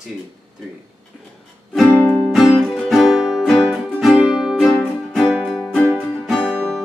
two, three.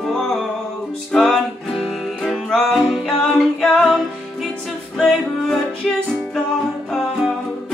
Whoa, and rum, yum, yum. It's a flavor I just thought of.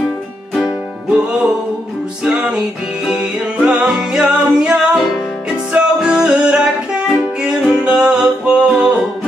Whoa, and rum, yum, yum. It's so good I can't get enough. Whoa,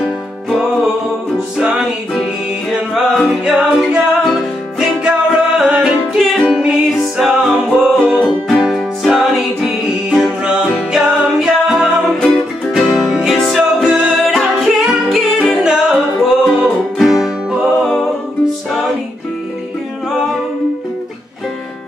whoa,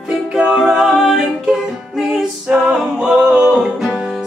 Think I'll run and get me some.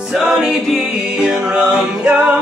Sunny D and rum, yum,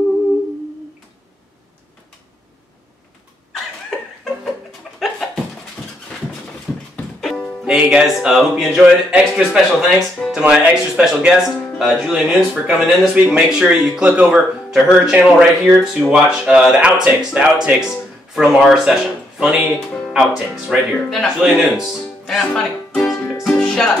Hey guys, uh, hope you enjoyed. Extra special thanks to my extra special guest, uh, Julia Nunes, for coming in this week. Make sure you click over to her channel right here to watch uh, the outtakes, the outtakes from our session. Funny outtakes right here. They're not Julia Nunes. They're not funny. See you guys. Shut up.